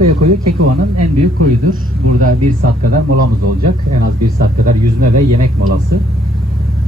Gökkaya koyu Kekova'nın en büyük koyudur. Burada bir saat kadar molamız olacak. En az bir saat kadar yüzme ve yemek molası.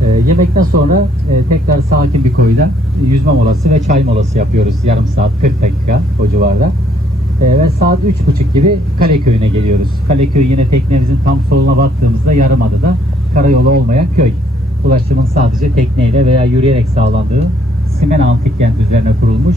Ee, yemekten sonra e, tekrar sakin bir koyuda yüzme molası ve çay molası yapıyoruz. Yarım saat 40 dakika o civarda. Ee, ve saat 3.30 gibi Kaleköy'üne geliyoruz. Kaleköy yine teknemizin tam soluna baktığımızda Yarımada'da karayolu olmayan köy. Ulaşımın sadece tekneyle veya yürüyerek sağlandığı Simen Antik Kent üzerine kurulmuş.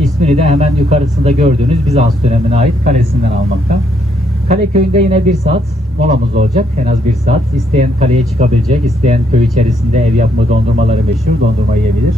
İsmini de hemen yukarısında gördüğünüz Bizans dönemine ait kalesinden almakta. Kale köyünde yine bir saat molamız olacak. En az bir saat. İsteyen kaleye çıkabilecek, isteyen köy içerisinde ev yapma dondurmaları meşhur. Dondurma yiyebilir.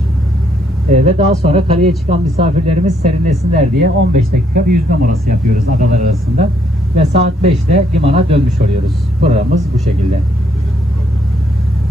Ee, ve daha sonra kaleye çıkan misafirlerimiz serinlesinler diye 15 dakika bir yüzme molası yapıyoruz adalar arasında. Ve saat 5'te limana dönmüş oluyoruz. Programımız bu şekilde.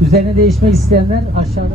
Üzerine değişmek isteyenler aşağıda...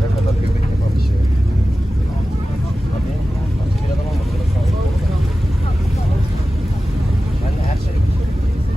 Ne kadar göbek yapan bir şey. Hadi. Hadi bir adam olmadı. Biraz fazla olur da. Ben de her şey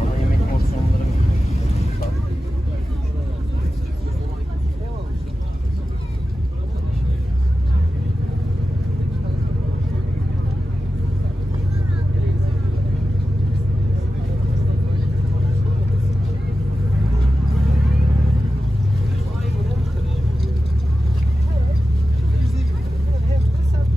Ana yemek porsiyonları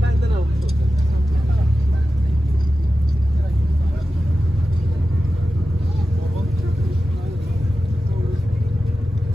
Benden almış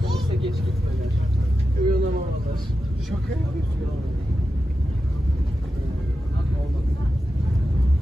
Yoksa geç gitmeler. Uyanamamalar. Şaka yapıyorsun. Olmadı.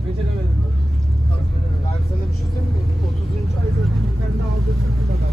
Beceremedim ben. Ben sana bir şey söyleyeyim mi? 30. ayda bir tane daha aldırdım bu kadar.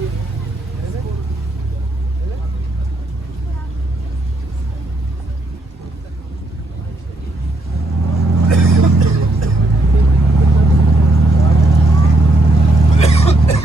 Evet. Evet.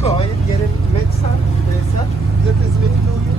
Hayır, gene Metsen, Veysel, bize hizmetine uyuyor.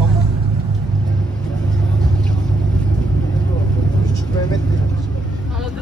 Ama Küçük Mehmet de yapmış. Aradım bakın ben de.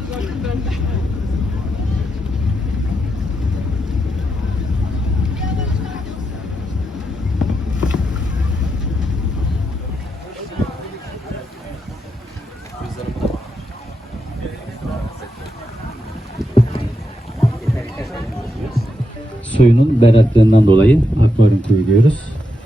Suyunun berraklığından dolayı akvaryum kuyu diyoruz.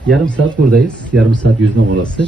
Yarım saat buradayız. Yarım saat yüzme molası.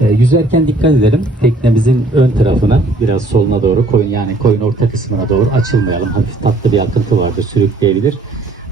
Ee, yüzerken dikkat edelim. Teknemizin ön tarafına biraz soluna doğru koyun yani koyun orta kısmına doğru açılmayalım. Hafif tatlı bir akıntı vardır sürükleyebilir.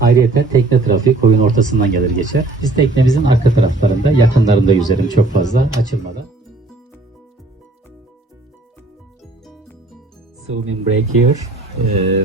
Ayrıca tekne trafiği koyun ortasından gelir geçer. Biz teknemizin arka taraflarında yakınlarında yüzerim çok fazla açılmadan. Swimming break here. Ee,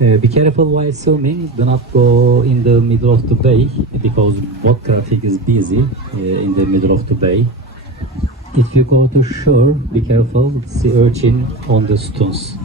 Uh, be careful while swimming. Do not go in the middle of the bay because boat traffic is busy uh, in the middle of the bay. If you go to shore, be careful. Sea urchin on the stones.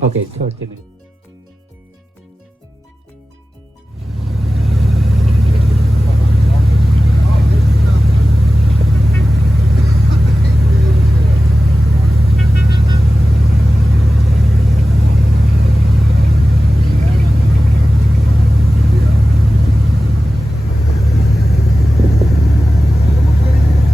Okay, 30 minutes.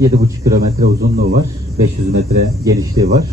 7,5 kilometre uzunluğu var. 500 metre genişliği var.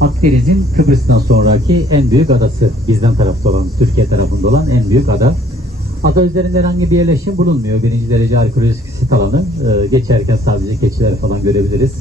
Akdeniz'in Kıbrıs'tan sonraki en büyük adası. Bizden tarafta olan, Türkiye tarafında olan en büyük ada. Ada üzerinde herhangi bir yerleşim bulunmuyor. Birinci derece arkeolojik sit alanı. Ee, geçerken sadece keçiler falan görebiliriz.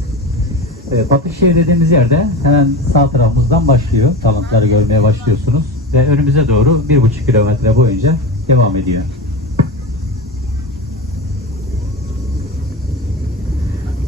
Ee, Batışşehir dediğimiz yerde hemen sağ tarafımızdan başlıyor. Kalıntıları görmeye başlıyorsunuz. Ve önümüze doğru 1,5 kilometre boyunca devam ediyor.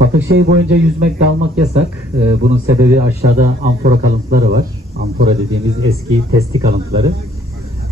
Batıkşehir boyunca yüzmek dalmak yasak. Ee, bunun sebebi aşağıda amfora kalıntıları var. Amfora dediğimiz eski testi kalıntıları.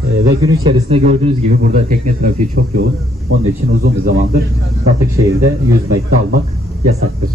Ee, ve gün içerisinde gördüğünüz gibi burada tekne trafiği çok yoğun. Onun için uzun bir zamandır Batıkşehir'de yüzmek, dalmak yasaktır.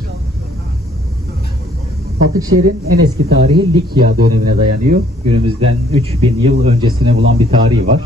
Batıkşehir'in en eski tarihi Likya dönemine dayanıyor. Günümüzden 3000 yıl öncesine bulan bir tarihi var.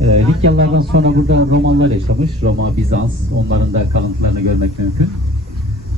Ee, Likyalılardan sonra burada Romalılar yaşamış. Roma, Bizans onların da kalıntılarını görmek mümkün.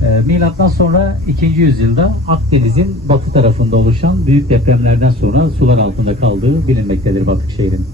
Ee, Milattan sonra 2. yüzyılda Akdeniz'in batı tarafında oluşan büyük depremlerden sonra sular altında kaldığı bilinmektedir Batıkşehir'in.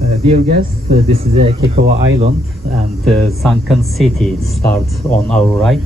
Uh, dear guests, uh, this is uh, Kekawa Island and uh, Sunken City starts on our right.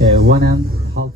Uh, one and half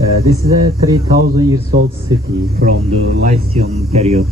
Uh, this is a 3000 years old city from the Lycian period.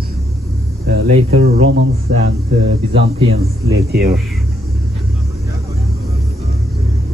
Uh, later Romans and uh, Byzantines lived here.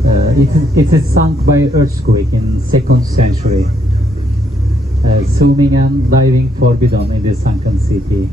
Uh, it, is- it is sunk by earthquake in 2nd century. Swimming and diving forbidden in the sunken city.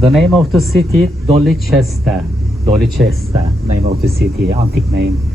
The name of the city Dolichester. Dolichester, name of the city, antique name.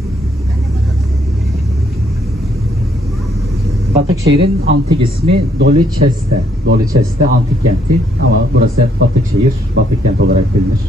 Batıkşehir'in antik ismi Dolichester. Dolichester antik kenti ama burası hep Batıkşehir, Batık kent olarak bilinir.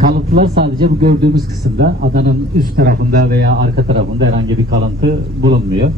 Kalıntılar sadece bu gördüğümüz kısımda adanın üst tarafında veya arka tarafında herhangi bir kalıntı bulunmuyor.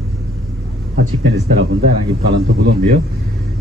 Açık deniz tarafında herhangi bir kalıntı bulunmuyor.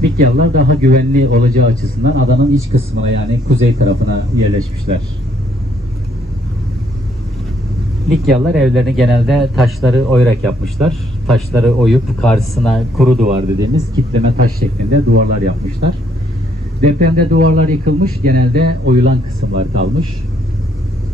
Likyalılar daha güvenli olacağı açısından adanın iç kısmına yani kuzey tarafına yerleşmişler. Likyalılar evlerini genelde taşları oyarak yapmışlar. Taşları oyup karşısına kuru duvar dediğimiz kitleme taş şeklinde duvarlar yapmışlar. Depremde duvarlar yıkılmış, genelde oyulan kısımlar kalmış.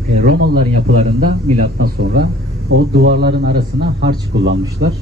E, Romalıların yapılarında milattan sonra o duvarların arasına harç kullanmışlar.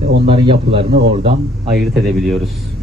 Ve onların yapılarını oradan ayırt edebiliyoruz.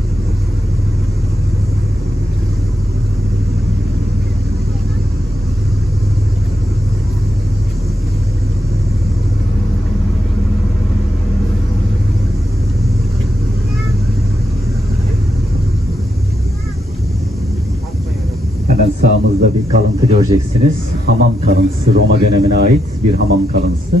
Hemen sağımızda bir kalıntı göreceksiniz. Hamam kalıntısı, Roma dönemine ait bir hamam kalıntısı.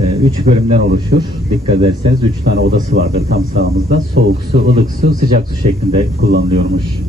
Ee, üç bölümden oluşur. Dikkat ederseniz üç tane odası vardır tam sağımızda. Soğuk su, ılık su, sıcak su şeklinde kullanılıyormuş. Ee,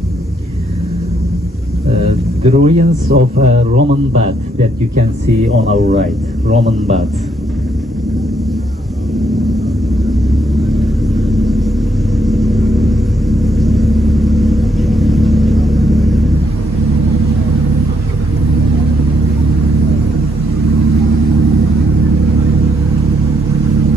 the ruins of a Roman bath that you can see on our right. Roman bath.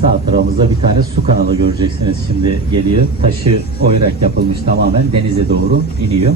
Sağ tarafımızda bir tane su kanalı göreceksiniz şimdi geliyor. Taşı oyarak yapılmış tamamen denize doğru iniyor.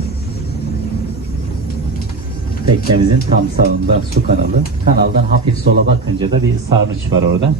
Teknemizin tam sağında su kanalı. Kanaldan hafif sola bakınca da bir sarnıç var orada.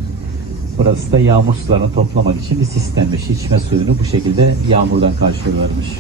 Burası da yağmur sularını toplamak için bir sistemmiş. İçme suyunu bu şekilde yağmurdan karşılıyorlarmış.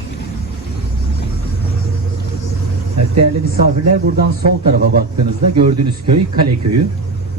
Evet, değerli misafirler buradan sol tarafa baktığınızda gördüğünüz köy Kale Köyü.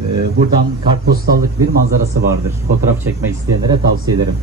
Ee, buradan kartpostallık bir manzarası vardır. Fotoğraf çekmek isteyenlere tavsiye ederim.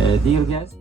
Ee, dear guests,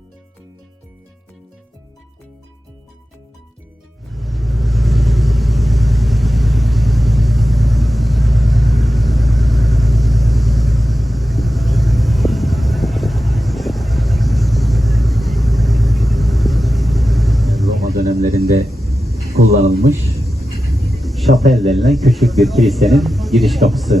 şapel denilen küçük bir kilisenin giriş kapısı.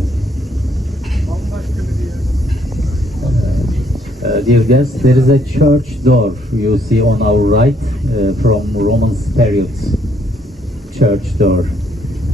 Uh, dear guests, there is a church door you see on our right uh, from Roman period. Church door.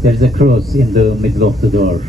There is a cross in the middle of the door.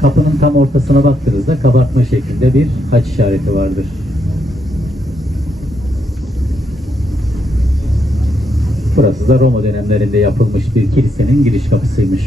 Kapının tam ortasına baktığınızda kabartma şeklinde bir haç işareti vardır. Burası da Roma dönemlerinde yapılmış bir kilisenin giriş kapısıymış.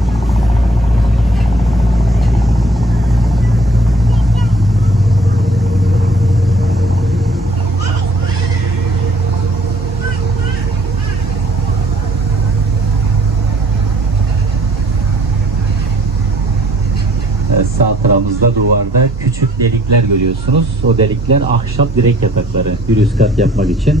Evet, Sağ tarafımızda duvarda küçük delikler görüyorsunuz. O delikler ahşap direk yatakları. Bir üst kat yapmak için,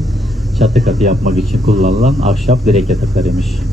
çatı katı yapmak için kullanılan ahşap direk yataklarıymış.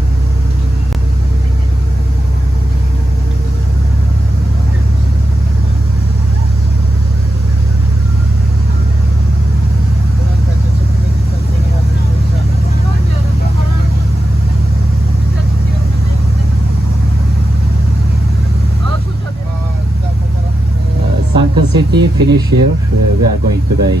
City finish here. Uh, we are going to Bay.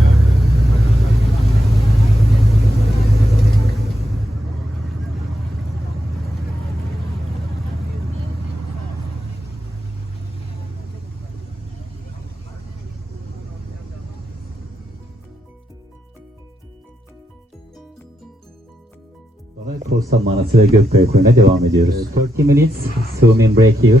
Manası ve Gökkaya Koyu'na devam ediyoruz. 30 minutes swimming break here.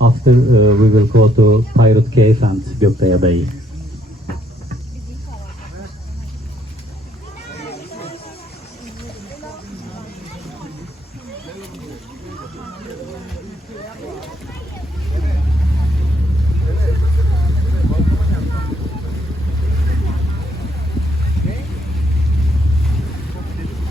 After uh, we will go to Pirate Cave and Gökkaya Bay.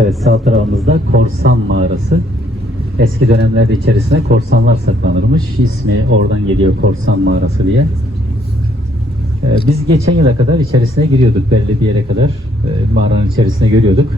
Evet sağ tarafımızda Korsan Mağarası. Eski dönemlerde içerisine korsanlar saklanırmış. İsmi oradan geliyor Korsan Mağarası diye. Ee, biz geçen yıla kadar içerisine giriyorduk belli bir yere kadar. Ee, mağaranın içerisine görüyorduk.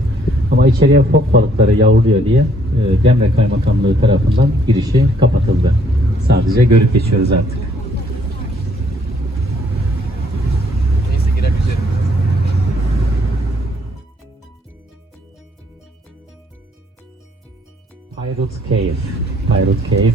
Ama içeriye fok balıkları yavruluyor diye e, Demre Kaymakamlığı tarafından girişi kapatıldı. Sadece görüp geçiyoruz artık. Pirate Cave. Pirate Cave.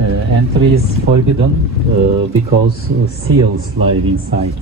Uh, entry is forbidden uh, because uh, seals live inside.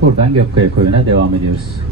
Buradan Gökkaya Koyu'na devam ediyoruz.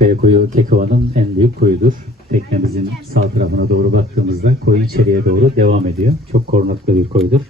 Gökkaya Koyu Kekova'nın en büyük koyudur. Teknemizin sağ tarafına doğru baktığımızda koyu içeriye doğru devam ediyor. Çok korunaklı bir koyudur.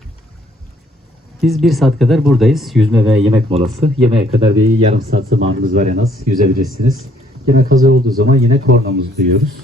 Biz bir saat kadar buradayız. Yüzme ve yemek molası. Yemeğe kadar bir yarım saat zamanımız var en az. Yüzebilirsiniz. Yemek hazır olduğu zaman yine kornamızı duyuyoruz.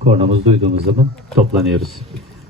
Kornamızı duyduğumuz zaman toplanıyoruz.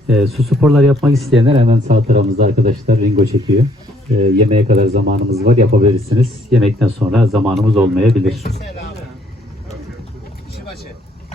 Ee, su sporlar yapmak isteyenler hemen sağ tarafımızda arkadaşlar ringo çekiyor. Ee, yemeğe kadar zamanımız var yapabilirsiniz. Yemekten sonra zamanımız olmayabilir.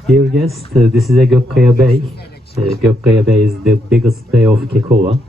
Dear guest, uh, this is Gökkaya Bay. Uh, Gökkaya Bay is the biggest bay of Kekova.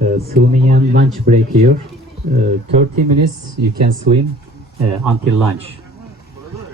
Uh, swimming and lunch break here. Uh, 30 minutes you can swim uh, until lunch.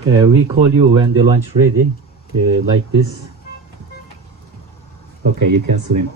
Uh, we call you when the lunch ready, uh, like this. Okay, you can swim.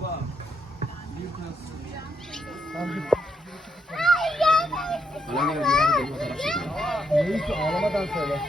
Ağlamadan söyle.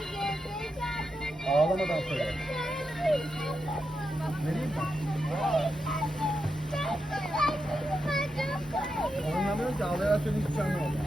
Ağlamadan söyle. Vereyim mi? Anlamıyorum ki ağlayarak söyle hiçbir şey anlamadım.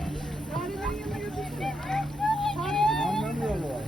Anlamıyor bu.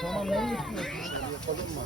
Tamam ne istiyorsun? Yapalım mı?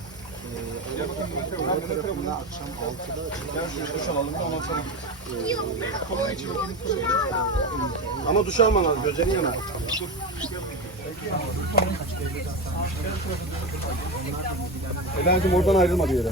Ama duş alman lazım, gözlerin yanar. Elan'cım oradan ayrılma bir yere.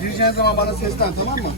Gireceğin zaman bana seslen tamam mı?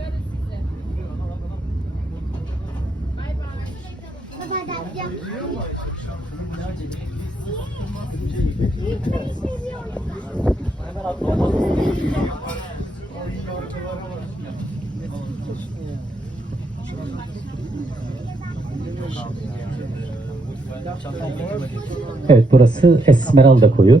Evet burası Esmeralda koyu.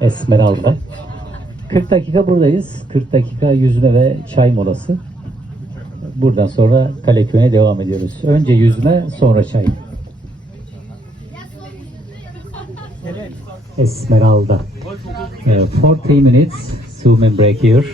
Esmeralda. 40 dakika buradayız. 40 dakika yüzme ve çay molası. Buradan sonra Kaleköy'e devam ediyoruz. Önce yüzme sonra çay. Esmeralda. Uh, 40 minutes swimming break here.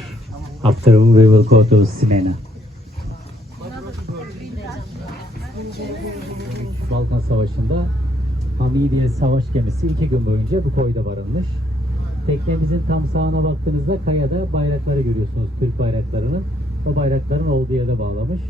After we will go to Simena. Balkan Savaşı'nda Hamidiye savaş gemisi iki gün boyunca bu koyda barınmış. Teknemizin tam sağına baktığınızda kayada bayrakları görüyorsunuz, Türk bayraklarını. O bayrakların olduğu yere bağlamış.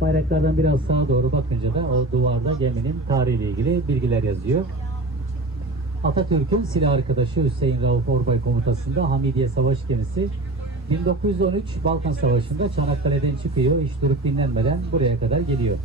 Bayraklardan biraz sağa doğru bakınca da o duvarda geminin tarihiyle ilgili bilgiler yazıyor. Atatürk'ün silah arkadaşı Hüseyin Rauf Orbay komutasında Hamidiye Savaş Gemisi 1913 Balkan Savaşı'nda Çanakkale'den çıkıyor, hiç durup dinlenmeden buraya kadar geliyor.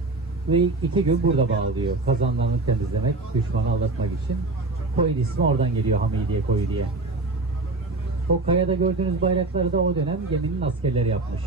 Ve iki gün burada bağlıyor. Kazanlarını temizlemek, düşmanı aldatmak için. Koyun ismi oradan geliyor Hamidiye Koyu diye. O kayada gördüğünüz bayrakları da o dönem geminin askerleri yapmış.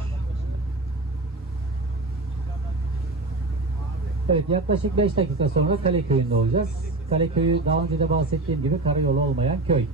Evet yaklaşık 5 dakika sonra Kaleköy'ünde olacağız. Kaleköy'ü daha önce de bahsettiğim gibi karayolu olmayan köy.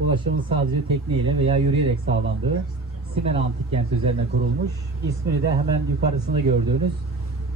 Ulaşımın sadece tekneyle veya yürüyerek sağlandığı Simena Antik Kent üzerine kurulmuş. İsmini de hemen yukarısında gördüğünüz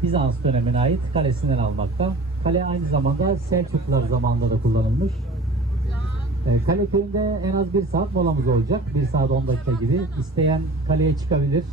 Bizans dönemine ait kalesinden almakta. Kale aynı zamanda Selçuklular zamanında da kullanılmış. E, Kale köyünde en az bir saat molamız olacak. Bir saat 10 dakika gibi. İsteyen kaleye çıkabilir.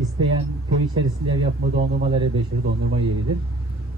İsteyen köy içerisinde ev yapma dondurmaları beşeri dondurma yeridir.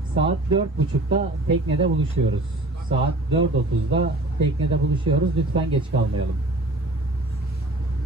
Saat 4.30'da teknede buluşuyoruz. Saat 4.30'da teknede buluşuyoruz. Lütfen geç kalmayalım.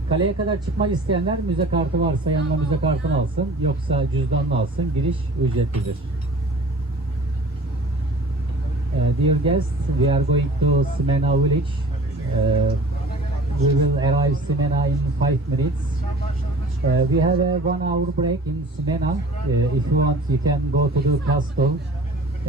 Kaleye kadar çıkmak isteyenler müze kartı varsa yanına müze kartını alsın. Yoksa cüzdanını alsın. Giriş ücretlidir. Uh, dear guests, we are going to Simena village. Uh, we will arrive Simena in five minutes. Uh, we have a one hour break in Simena. Uh, if you want, you can go to the castle.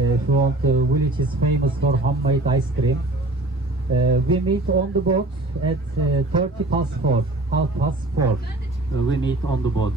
Want, the village is famous for homemade ice cream. Uh, we meet on the boat at uh, 30 past 4, half past 4. Uh, we meet on the boat.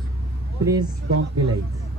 Please don't be late.